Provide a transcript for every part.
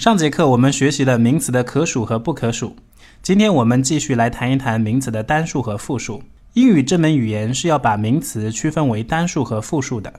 上节课我们学习了名词的可数和不可数，今天我们继续来谈一谈名词的单数和复数。英语这门语言是要把名词区分为单数和复数的，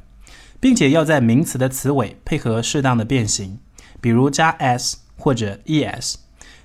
并且要在名词的词尾配合适当的变形，比如加 s 或者 es。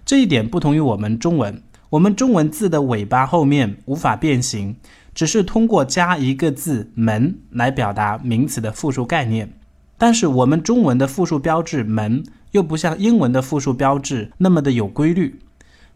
这一点不同于我们中文，我们中文字的尾巴后面无法变形，只是通过加一个字“门”来表达名词的复数概念。但是我们中文的复数标志“门”。又不像英文的复数标志那么的有规律，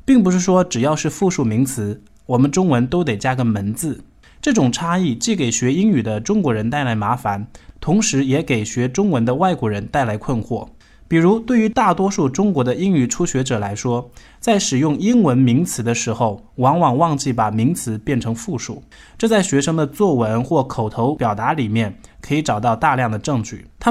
并不是说只要是复数名词，我们中文都得加个门字。这种差异既给学英语的中国人带来麻烦，同时也给学中文的外国人带来困惑。比如，对于大多数中国的英语初学者来说，在使用英文名词的时候，往往忘记把名词变成复数。这在学生的作文或口头表达里面可以找到大量的证据。他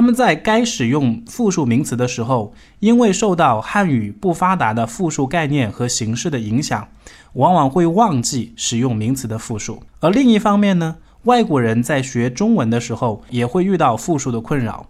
们在该使用复数名词的时候，因为受到汉语不发达的复数概念和形式的影响，往往会忘记使用名词的复数。而另一方面呢，外国人在学中文的时候，也会遇到复数的困扰。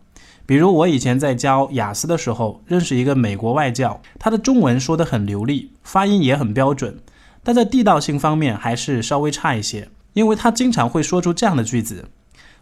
比如我以前在教雅思的时候，认识一个美国外教，他的中文说得很流利，发音也很标准，但在地道性方面还是稍微差一些。因为他经常会说出这样的句子：“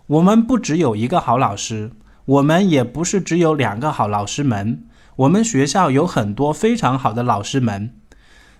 我们不只有一个好老师，我们也不是只有两个好老师们，我们学校有很多非常好的老师们。”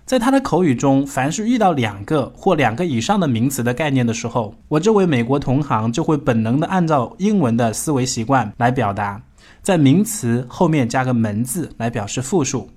在他的口语中，凡是遇到两个或两个以上的名词的概念的时候，我这位美国同行就会本能的按照英文的思维习惯来表达，在名词后面加个门字来表示复数，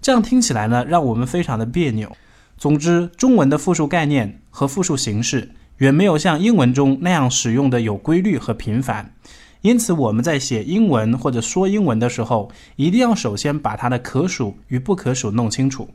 这样听起来呢，让我们非常的别扭。总之，中文的复数概念和复数形式远没有像英文中那样使用的有规律和频繁，因此我们在写英文或者说英文的时候，一定要首先把它的可数与不可数弄清楚。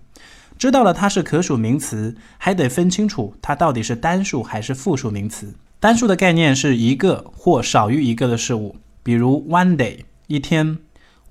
知道了它是可数名词，还得分清楚它到底是单数还是复数名词。单数的概念是一个或少于一个的事物，比如 one day 一天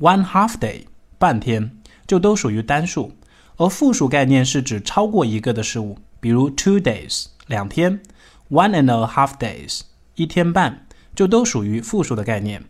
，one half day 半天，就都属于单数。而复数概念是指超过一个的事物，比如 two days 两天，one and a half days 一天半，就都属于复数的概念。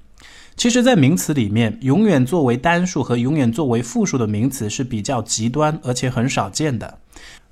其实，在名词里面，永远作为单数和永远作为复数的名词是比较极端，而且很少见的。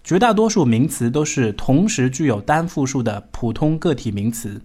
绝大多数名词都是同时具有单复数的普通个体名词。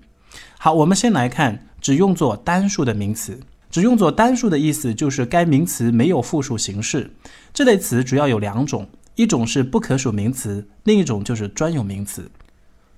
好，我们先来看只用作单数的名词。只用作单数的意思就是该名词没有复数形式。这类词主要有两种，一种是不可数名词，另一种就是专有名词。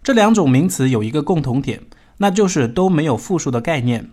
这两种名词有一个共同点，那就是都没有复数的概念。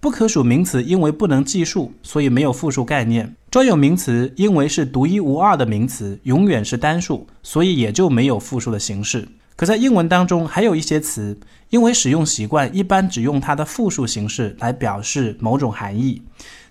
不可数名词因为不能计数，所以没有复数概念。专有名词因为是独一无二的名词，永远是单数，所以也就没有复数的形式。可在英文当中，还有一些词，因为使用习惯一般只用它的复数形式来表示某种含义，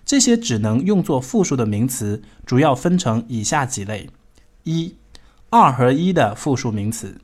这些只能用作复数的名词，主要分成以下几类：一、二合一的复数名词。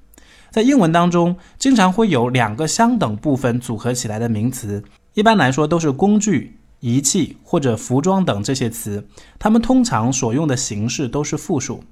在英文当中，经常会有两个相等部分组合起来的名词。一般来说都是工具、仪器或者服装等这些词，它们通常所用的形式都是复数，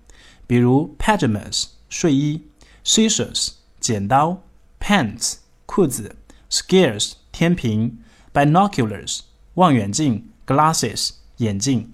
比如 pajamas 睡衣、scissors 剪刀、pants 裤子、scales 天平、binoculars 望远镜、glasses 眼镜。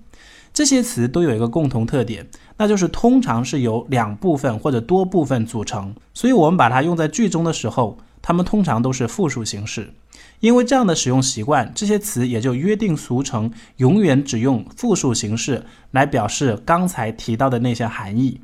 这些词都有一个共同特点，那就是通常是由两部分或者多部分组成，所以我们把它用在句中的时候，它们通常都是复数形式。因为这样的使用习惯，这些词也就约定俗成，永远只用复数形式来表示刚才提到的那些含义。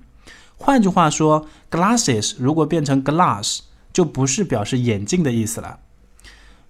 换句话说，glasses 如果变成 glass，就不是表示眼镜的意思了。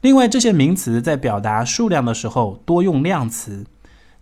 另外，这些名词在表达数量的时候多用量词。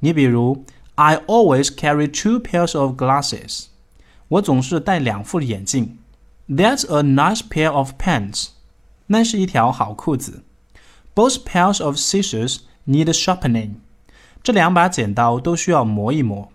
你比如，I always carry two pairs of glasses。我总是戴两副眼镜。That's a nice pair of pants。那是一条好裤子。Both pairs of scissors need sharpening。这两把剪刀都需要磨一磨。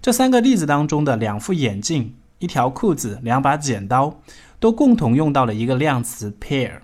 这三个例子当中的两副眼镜、一条裤子、两把剪刀，都共同用到了一个量词 pair。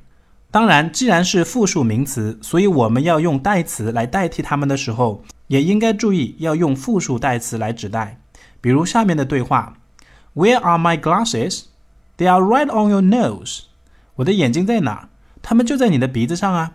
当然，既然是复数名词，所以我们要用代词来代替它们的时候，也应该注意要用复数代词来指代。比如下面的对话：Where are my glasses? They are right on your nose。我的眼睛在哪儿？它们就在你的鼻子上啊。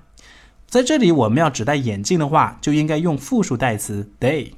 在这里，我们要指代眼镜的话，就应该用复数代词 they。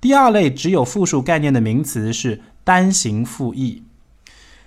第二类只有复数概念的名词是单形复义。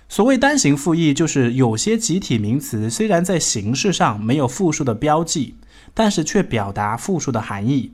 所谓单形复义，就是有些集体名词虽然在形式上没有复数的标记，但是却表达复数的含义。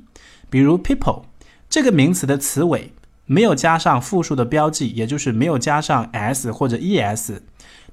比如 people 这个名词的词尾没有加上复数的标记，也就是没有加上 s 或者 es，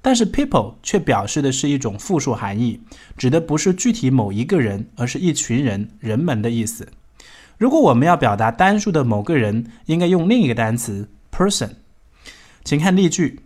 但是 people 却表示的是一种复数含义，指的不是具体某一个人，而是一群人、人们的意思。如果我们要表达单数的某个人，应该用另一个单词 person。请看例句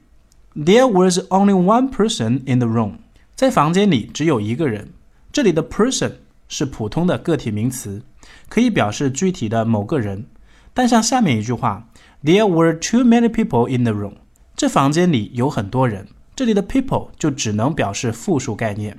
：There was only one person in the room。在房间里只有一个人。这里的 person 是普通的个体名词，可以表示具体的某个人。但像下面一句话：There were too many people in the room。这房间里有很多人。这里的 people 就只能表示复数概念，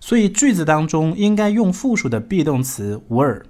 所以句子当中应该用复数的 be 动词 were。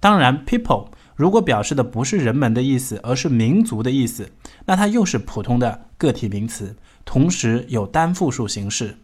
当然，people 如果表示的不是人们的意思，而是民族的意思，那它又是普通的个体名词，同时有单复数形式。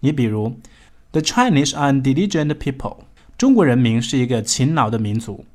你比如，The Chinese are diligent people，中国人民是一个勤劳的民族。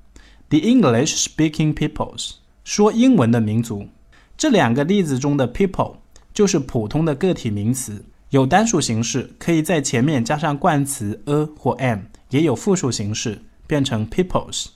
The English-speaking peoples，说英文的民族。这两个例子中的 people 就是普通的个体名词，有单数形式，可以在前面加上冠词 a 或 am，也有复数形式，变成 peoples。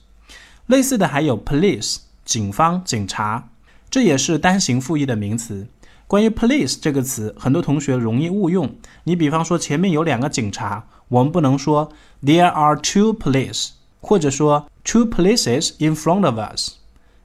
类似的还有 police 警方、警察，这也是单形复义的名词。关于 police 这个词，很多同学容易误用。你比方说前面有两个警察，我们不能说 there are two police，或者说 two polices in front of us，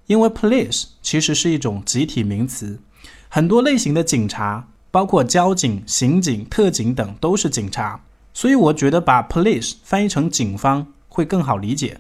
因为 police 其实是一种集体名词，很多类型的警察，包括交警、刑警、特警等都是警察。所以我觉得把 police 翻译成警方会更好理解。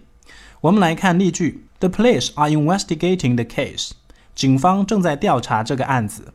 我们来看例句：The police are investigating the case。警方正在调查这个案子。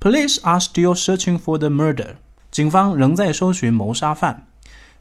Police are still searching for the murder。警方仍在搜寻谋杀犯。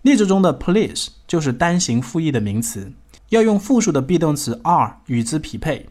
例子中的 police 就是单形复义的名词，要用复数的 be 动词 are 与之匹配。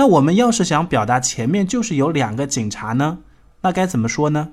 那我们要是想表达前面就是有两个警察呢？那该怎么说呢？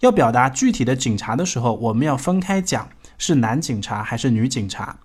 要表达具体的警察的时候，我们要分开讲，是男警察还是女警察。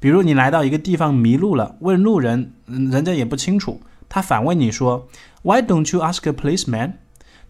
比如你来到一个地方迷路了，问路人，人家也不清楚，他反问你说：“Why don't you ask a policeman？”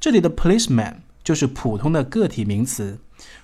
这里的 policeman 就是普通的个体名词，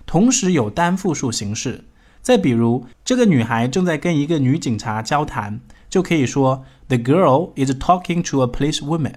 同时有单复数形式。再比如，这个女孩正在跟一个女警察交谈，就可以说：“The girl is talking to a policewoman。”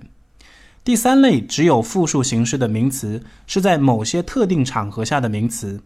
第三类只有复数形式的名词，是在某些特定场合下的名词。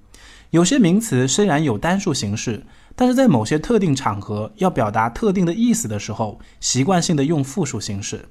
有些名词虽然有单数形式。但是在某些特定场合要表达特定的意思的时候，习惯性的用复数形式。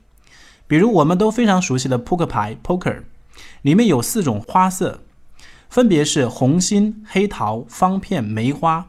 比如我们都非常熟悉的扑克牌 （poker），里面有四种花色，分别是红心、黑桃、方片、梅花。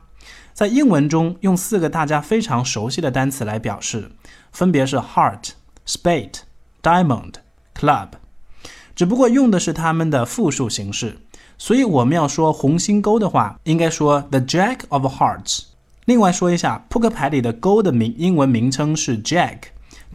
在英文中用四个大家非常熟悉的单词来表示，分别是 heart、spade、diamond、club，只不过用的是它们的复数形式。所以我们要说红心勾的话，应该说 the Jack of Hearts。另外说一下，扑克牌里的勾的名英文名称是 Jack，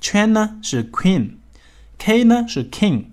圈呢是 Queen，K 呢是 King，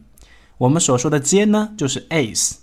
我们所说的尖呢就是 Ace。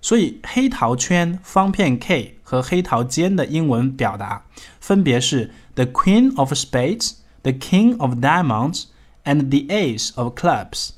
所以黑桃圈、方片 K 和黑桃尖的英文表达分别是 the Queen of Spades，the King of Diamonds and the Ace of Clubs。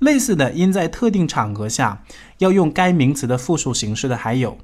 类似的，因在特定场合下要用该名词的复数形式的还有，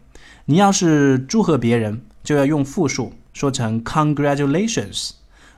你要是祝贺别人，就要用复数，说成 congratulations，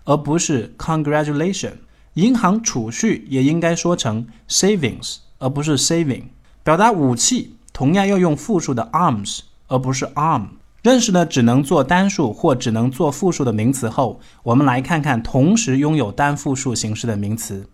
而不是 congratulation。银行储蓄也应该说成 savings，而不是 saving。表达武器同样要用复数的 arms，而不是 arm。认识了只能做单数或只能做复数的名词后，我们来看看同时拥有单复数形式的名词。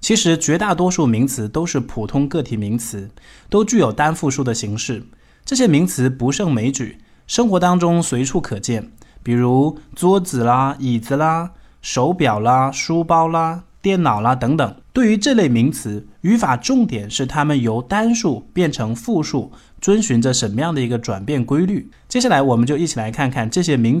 其实绝大多数名词都是普通个体名词，都具有单复数的形式。这些名词不胜枚举，生活当中随处可见，比如桌子啦、椅子啦、手表啦、书包啦、电脑啦等等。对于这类名词，语法重点是它们由单数变成复数，遵循着什么样的一个转变规律？接下来我们就一起来看看这些名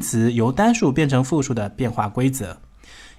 词由单数变成复数的变化规则。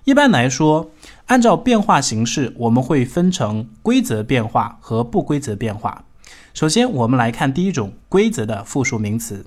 一般来说，按照变化形式，我们会分成规则变化和不规则变化。首先，我们来看第一种规则的复数名词。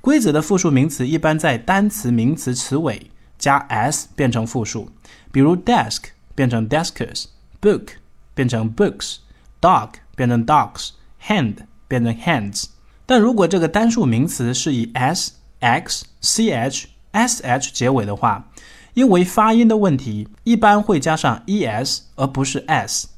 规则的复数名词一般在单词名词词尾加 s 变成复数，比如 desk 变成 desks，book 变成 books，dog 变成 dogs，hand 变成 hands。但如果这个单数名词是以 s、x、ch、sh 结尾的话，因为发音的问题，一般会加上 es 而不是 s。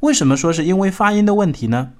为什么说是因为发音的问题呢？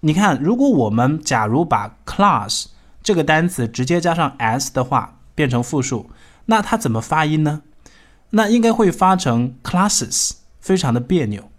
你看，如果我们假如把 class 这个单词直接加上 s 的话，变成复数，那它怎么发音呢？那应该会发成 classes，非常的别扭。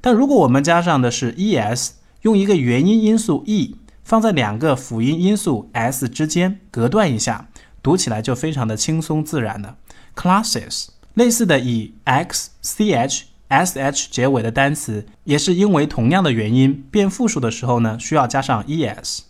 但如果我们加上的是 es，用一个元音因素 e 放在两个辅音因素 s 之间，隔断一下，读起来就非常的轻松自然了。classes 类似的以 x、ch、sh 结尾的单词，也是因为同样的原因，变复数的时候呢，需要加上 es。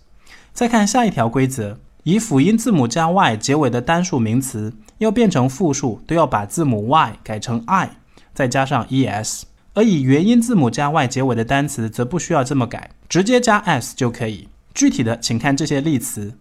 再看下一条规则，以辅音字母加 y 结尾的单数名词，要变成复数，都要把字母 y 改成 i，再加上 es；而以元音字母加 y 结尾的单词，则不需要这么改，直接加 s 就可以。具体的，请看这些例词。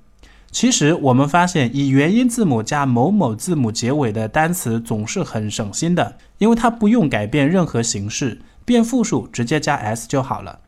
其实我们发现，以元音字母加某某字母结尾的单词总是很省心的，因为它不用改变任何形式，变复数直接加 s 就好了。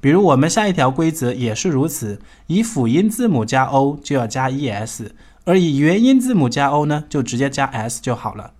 比如我们下一条规则也是如此，以辅音字母加 o 就要加 es，而以元音字母加 o 呢，就直接加 s 就好了。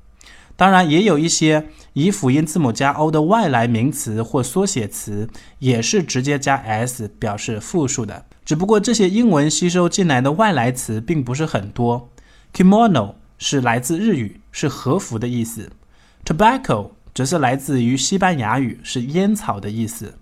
当然，也有一些以辅音字母加 o 的外来名词或缩写词，也是直接加 s 表示复数的。只不过这些英文吸收进来的外来词并不是很多。Kimono 是来自日语，是和服的意思。Tobacco 则是来自于西班牙语，是烟草的意思。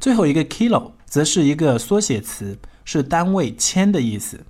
最后一个 kilo 则是一个缩写词，是单位千的意思。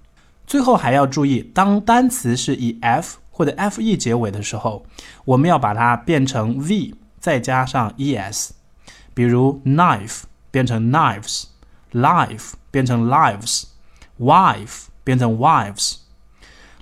最后还要注意，当单词是以 f 或者 fe 结尾的时候，我们要把它变成 v，再加上 es。比如 knife 变成 knives。Life 变成 lives，wife 变成 wives。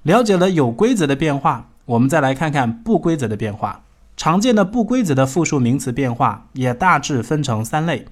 了解了有规则的变化，我们再来看看不规则的变化。常见的不规则的复数名词变化也大致分成三类：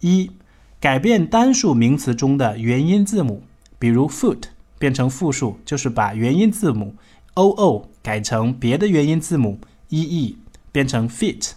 一、改变单数名词中的元音字母，比如 foot 变成复数，就是把元音字母 oo 改成别的元音字母 ee，变成 feet。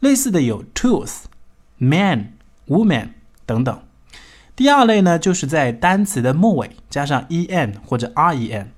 类似的有 tooth、man、woman 等等。第二类呢，就是在单词的末尾加上 e n 或者 r e n，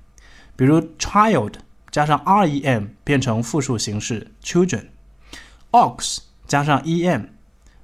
比如 child 加上 r e n 变成复数形式 children，ox 加上 e n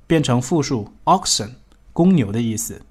变成复数 oxen，公牛的意思。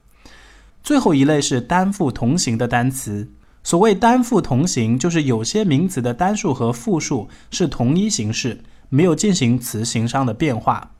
最后一类是单复同形的单词。所谓单复同形，就是有些名词的单数和复数是同一形式，没有进行词形上的变化。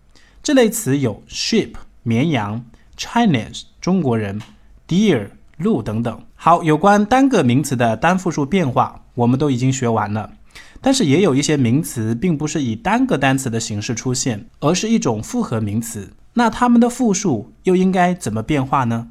这类词有 sheep 绵羊。Chinese 中国人，deer 鹿等等。好，有关单个名词的单复数变化，我们都已经学完了。但是也有一些名词并不是以单个单词的形式出现，而是一种复合名词。那它们的复数又应该怎么变化呢？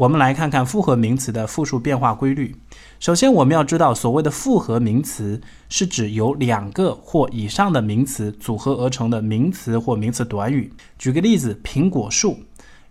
我们来看看复合名词的复数变化规律。首先，我们要知道，所谓的复合名词是指由两个或以上的名词组合而成的名词或名词短语。举个例子，苹果树。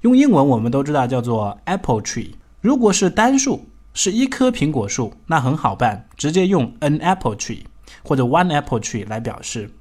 用英文我们都知道叫做 apple tree。如果是单数，是一棵苹果树，那很好办，直接用 an apple tree 或者 one apple tree 来表示。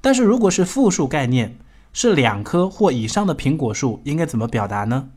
但是如果是复数概念，是两棵或以上的苹果树，应该怎么表达呢？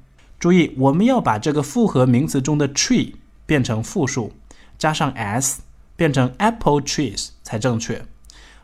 注意，我们要把这个复合名词中的 tree 变成复数，加上 s，变成 apple trees 才正确。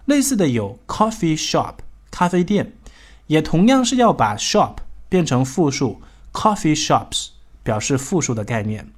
类似的有 coffee shop 咖啡店，也同样是要把 shop 变成复数，coffee shops 表示复数的概念。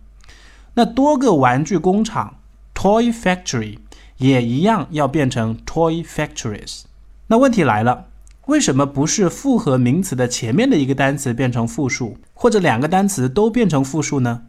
那多个玩具工厂，toy factory 也一样要变成 toy factories。那问题来了，为什么不是复合名词的前面的一个单词变成复数，或者两个单词都变成复数呢？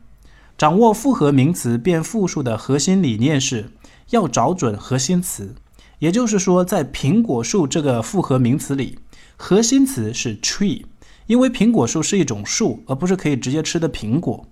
掌握复合名词变复数的核心理念是要找准核心词，也就是说，在苹果树这个复合名词里，核心词是 tree。因为苹果树是一种树，而不是可以直接吃的苹果。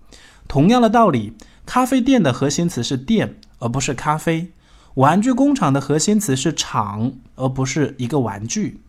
同样的道理，咖啡店的核心词是店，而不是咖啡。玩具工厂的核心词是厂，而不是一个玩具。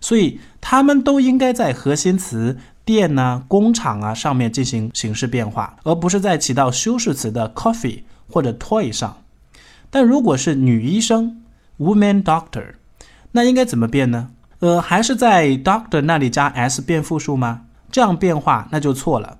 所以，它们都应该在核心词店呢、工厂啊上面进行形式变化，而不是在起到修饰词的 coffee 或者 toy 上。但如果是女医生 woman doctor，那应该怎么变呢？呃，还是在 doctor 那里加 s 变复数吗？这样变化那就错了。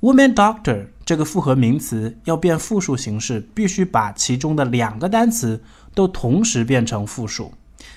Woman doctor 这个复合名词要变复数形式，必须把其中的两个单词都同时变成复数，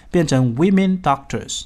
变成 women doctors。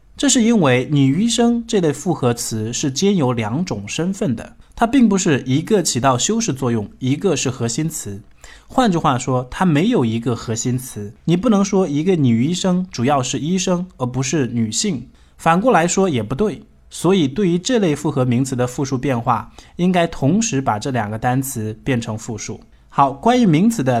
这是因为女医生这类复合词是兼有两种身份的，它并不是一个起到修饰作用，一个是核心词。换句话说，它没有一个核心词。你不能说一个女医生主要是医生，而不是女性。反过来说也不对。所以，对于这类复合名词的复数变化，应该同时把这两个单词变成复数。好，关于名词的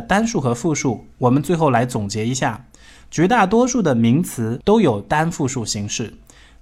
单数和复数，我们最后来总结一下。绝大多数的名词都有单复数形式，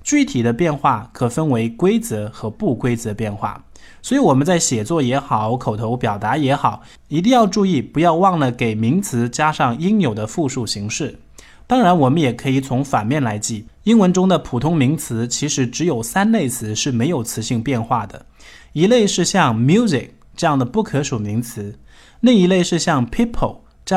具体的变化可分为规则和不规则变化。所以我们在写作也好，口头表达也好，一定要注意，不要忘了给名词加上应有的复数形式。当然，我们也可以从反面来记，英文中的普通名词其实只有三类词是没有词性变化的，一类是像 music 这样的不可数名词，另一类是像 people 这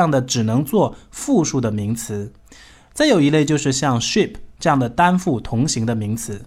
样的只能做复数的名词。再有一类就是像 ship 这样的单复同形的名词。